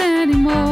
anymore.